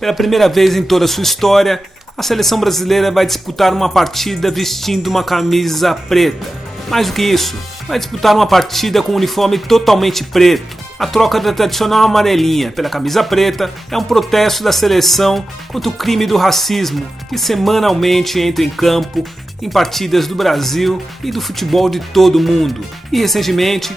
Pela primeira vez em toda a sua história, a seleção brasileira vai disputar uma partida vestindo uma camisa preta. Mais do que isso, vai disputar uma partida com um uniforme totalmente preto. A troca da tradicional amarelinha pela camisa preta é um protesto da seleção contra o crime do racismo que semanalmente entra em campo em partidas do Brasil e do futebol de todo o mundo. E recentemente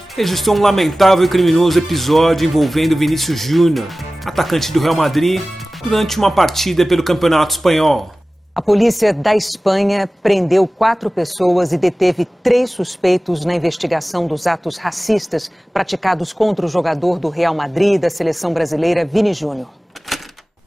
registrou um lamentável e criminoso episódio envolvendo Vinícius Júnior, atacante do Real Madrid, durante uma partida pelo Campeonato Espanhol. A polícia da Espanha prendeu quatro pessoas e deteve três suspeitos na investigação dos atos racistas praticados contra o jogador do Real Madrid da seleção brasileira, Vini Júnior.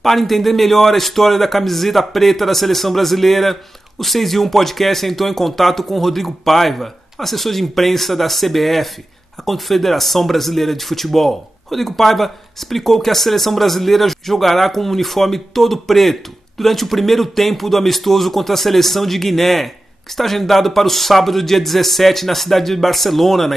Para entender melhor a história da camiseta preta da seleção brasileira, o 6 e 1 Podcast entrou em contato com Rodrigo Paiva, assessor de imprensa da CBF, a Confederação Brasileira de Futebol. Rodrigo Paiva explicou que a seleção brasileira jogará com um uniforme todo preto durante o primeiro tempo do amistoso contra a seleção de Guiné, que está agendado para o sábado, dia 17, na cidade de Barcelona, na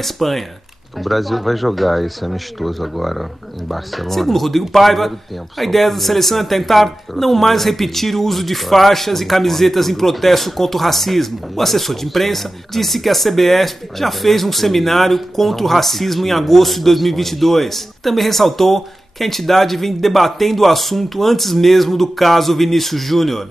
Espanha. O Brasil vai jogar esse amistoso agora em Barcelona. Segundo Rodrigo Paiva, a ideia da seleção é tentar não mais repetir o uso de faixas e camisetas em protesto contra o racismo. O assessor de imprensa disse que a CBF já fez um seminário contra o racismo em agosto de 2022. Também ressaltou que a entidade vem debatendo o assunto antes mesmo do caso Vinícius Júnior.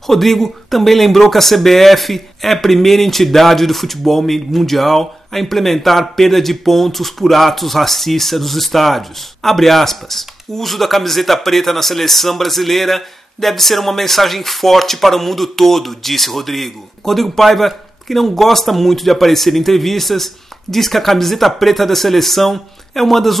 Rodrigo também lembrou que a CBF é a primeira entidade do futebol mundial a implementar perda de pontos por atos racistas nos estádios. Abre aspas. O uso da camiseta preta na seleção brasileira deve ser uma mensagem forte para o mundo todo, disse Rodrigo. Rodrigo Paiva, que não gosta muito de aparecer em entrevistas, diz que a camiseta preta da seleção é uma das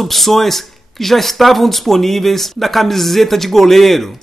opções que já estavam disponíveis da camiseta de goleiro.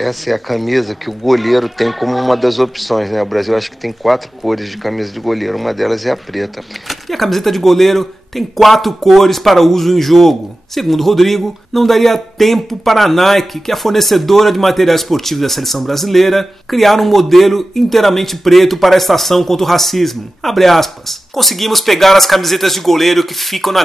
Essa é a camisa que o goleiro tem como uma das opções, né? O Brasil acho que tem quatro cores de camisa de goleiro, uma delas é a preta. E a camiseta de goleiro tem quatro cores para uso em jogo. Segundo Rodrigo, não daria tempo para a Nike, que é a fornecedora de material esportivo da seleção brasileira, criar um modelo inteiramente preto para a estação contra o racismo. Abre aspas. Conseguimos pegar as camisetas de goleiro que ficam na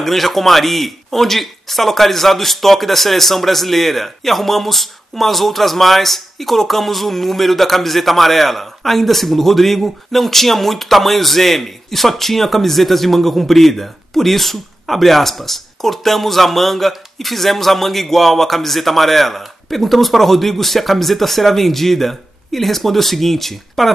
Granja Comari, onde está localizado o estoque da seleção brasileira, e arrumamos umas outras mais e colocamos o número da camiseta amarela. Ainda segundo Rodrigo, não tinha muito tamanho M e só tinha camisetas de manga comprida. Por isso, abre aspas, cortamos a manga e fizemos a manga igual à camiseta amarela. Perguntamos para Rodrigo se a camiseta será vendida e ele respondeu o seguinte: para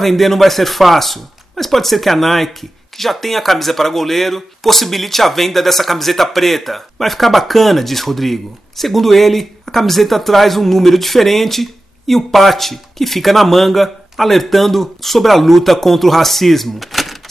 vender não vai ser fácil, mas pode ser que a Nike que já tem a camisa para goleiro, possibilite a venda dessa camiseta preta. Vai ficar bacana, diz Rodrigo. Segundo ele, a camiseta traz um número diferente e o pate, que fica na manga, alertando sobre a luta contra o racismo.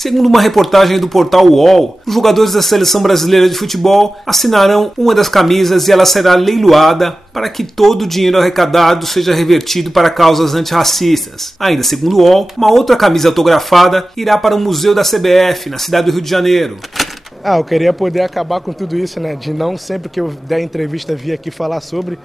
Segundo uma reportagem do portal UOL, os jogadores da seleção brasileira de futebol assinarão uma das camisas e ela será leiloada para que todo o dinheiro arrecadado seja revertido para causas antirracistas. Ainda segundo o UOL, uma outra camisa autografada irá para o Museu da CBF, na cidade do Rio de Janeiro. Ah, eu queria poder acabar com tudo isso, né? De não sempre que eu der entrevista vir aqui falar sobre,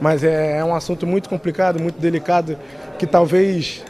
mas é, é um assunto muito complicado, muito delicado, que talvez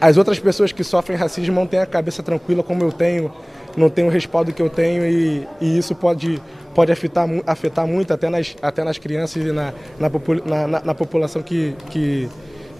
as outras pessoas que sofrem racismo não têm a cabeça tranquila como eu tenho, não têm o respaldo que eu tenho e, e isso pode, pode afetar, afetar muito até nas, até nas crianças e na, na, na, na população que, que,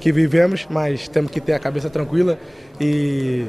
que vivemos, mas temos que ter a cabeça tranquila e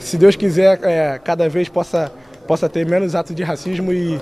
se Deus quiser, é, cada vez possa, possa ter menos atos de racismo e,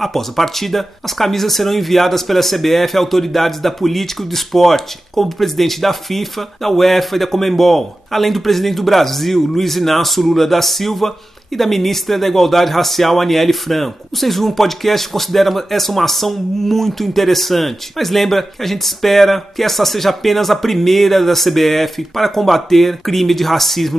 Após a partida, as camisas serão enviadas pela CBF a autoridades da política e do esporte, como o presidente da FIFA, da UEFA e da Comembol, além do presidente do Brasil, Luiz Inácio Lula da Silva, e da ministra da Igualdade Racial, Aniele Franco. O 61 Podcast considera essa uma ação muito interessante, mas lembra que a gente espera que essa seja apenas a primeira da CBF para combater crime de racismo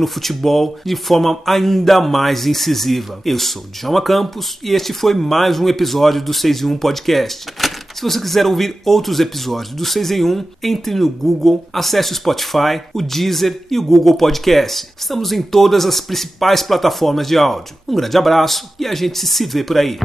no futebol de forma ainda mais incisiva. Eu sou Djalma Campos e este foi mais um episódio do 61 Podcast. Se você quiser ouvir outros episódios do 6 em 1, entre no Google, acesse o Spotify, o Deezer e o Google Podcast. Estamos em todas as principais plataformas de áudio. Um grande abraço e a gente se vê por aí.